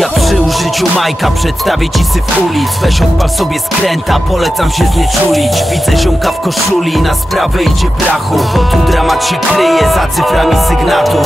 Jak przy użyciu majka przedstawię ci syf ulic. Weź odpal sobie skręta, polecam się znieczulić Widzę ziomka w koszuli, na sprawę idzie brachu Bo tu dramat się kryje za cyframi Rozsądek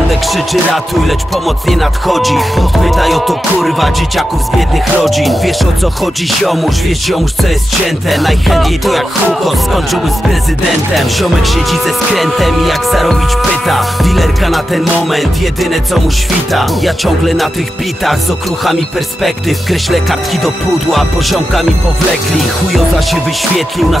krzyczy ratuj, lecz pomoc nie nadchodzi. Podpytaj o to kurwa dzieciaków z biednych rodzin. Wiesz o co chodzi ziomuś, wiesz ziomuś co jest cięte? Najchętniej to jak huko, skończyłby z prezydentem. Ziomek siedzi ze skrętem i jak zarobić pyta? Dilerka na ten moment, jedyne co mu świta. Ja ciągle na tych bitach z okruchami perspektyw. Kreślę kartki do pudła, poziomkami powlekli. Chujoza się wyświetlił, na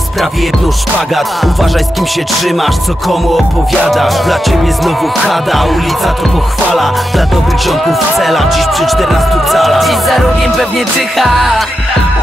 sprawie jedną szpagat. Uważaj z kim się trzymasz, co komu opowiadasz. Dla ciebie znowu chada, ulica to pochwala. Dla dobrych ziomków w celach, dziś przy 14 calach Dziś za rogiem pewnie czyha.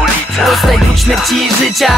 Ulica, Rozstaj dróg śmierci i życia.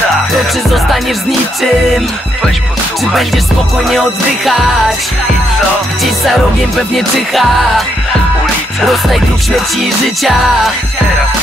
Tak. To czy zostaniesz z niczym? Czy będziesz spokojnie oddychać? Gdzieś za rogiem pewnie czyha. Rozstaj dróg śmierci i życia.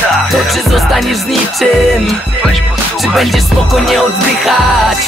Tak. To czy zostaniesz z niczym? Czy będziesz spokojnie oddychać?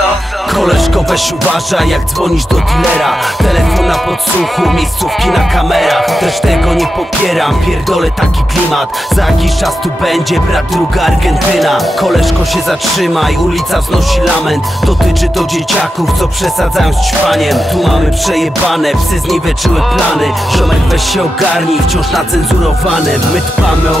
Koleżko weź uważaj jak dzwonisz do dealera. Telefon na podsłuchu, miejscówki na kamerach. Też tego nie popieram, pierdolę taki klimat. Za jakiś czas tu będzie brat druga Argentyna. Koleżko się zatrzymaj, ulica wznosi lament. Dotyczy to dzieciaków, co przesadzają z ćpaniem Tu mamy przejebane, psy zniweczyły plany. Ziomek weź się ogarnij, wciąż nacenzurowany My dbamy o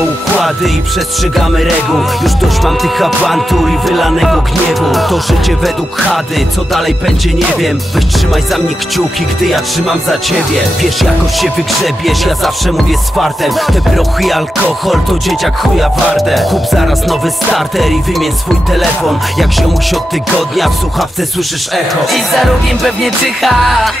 układy i przestrzegamy reguł. Już dość mam tych awantur i wylanego gniewu. To życie według chady, co dalej będzie nie wiem. Weź trzymaj za mnie kciuki, gdy ja trzymam za ciebie. Wiesz jakoś się wygrzebiesz, ja zawsze mówię z fartem. Te prochy i alkohol to dzieciak chuja warte. Kup zaraz nowy starter i wymień swój telefon. Jak ziomuś od tygodnia w słuchawce słyszysz echo. Dziś za rogiem pewnie czyha.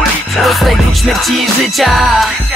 Ulica, Rozstaj dróg śmierci i życia.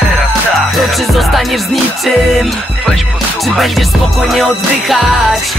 Teraz tak To czy zostaniesz z niczym? Weź Czy będziesz spokojnie oddychać?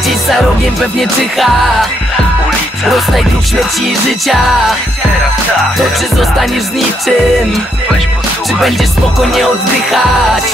Gdzieś za rogiem pewnie czyha Rozstaj dróg śmierci i życia To czy zostaniesz z niczym? Czy będziesz spokojnie oddychać?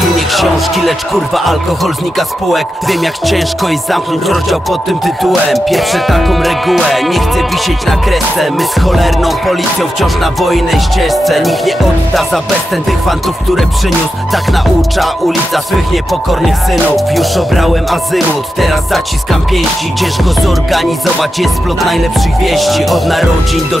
Tu nie książki, lecz kurwa alkohol znika z półek. Wiem jak ciężko jest zamknąć rozdział pod tym tytułem. Pierwsze taką regułę, nie chcę wisieć na kresce. My z cholerną policją wciąż na wojnej ścieżce. Nikt nie odda za bezten tych fantów, które przyniósł. Tak naucza ulica swych niepokornych synów. Już obrałem azymut, teraz zaciskam pięści. Ciężko zorganizować jest splot najlepszych wieści. Od narodzin do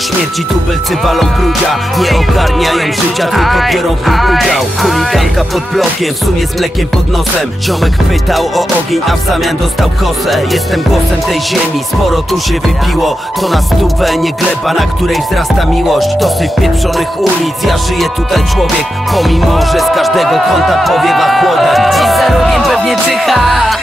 śmierci tubylcy walą brudzia. Nie ogarniają życia, tylko biorą w nim udział. Chuliganka pod blokiem, w sumie z mlekiem pod nosem. Ziomek pytał o ogień, a w zamian dostał kosę. Jestem głosem tej ziemi, sporo tu się wypiło. To na stówę, nie gleba, na której wzrasta miłość. Dosyć pieprzonych ulic, ja żyję tutaj człowiek. Pomimo, że z każdego kąta powiewa chłodem Dziś za rogiem pewnie czyha.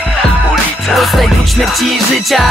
Ulica, Rozstaj dróg śmierci i życia.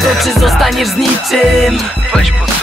To czy zostaniesz z niczym?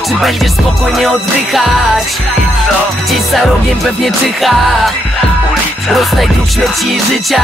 Czy będziesz spokojnie oddychać? Gdzieś za rogiem pewnie czyha Rozstaj dróg śmierci i życia.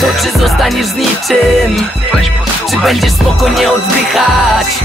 To czy zostaniesz z niczym? Czy będziesz spokojnie oddychać?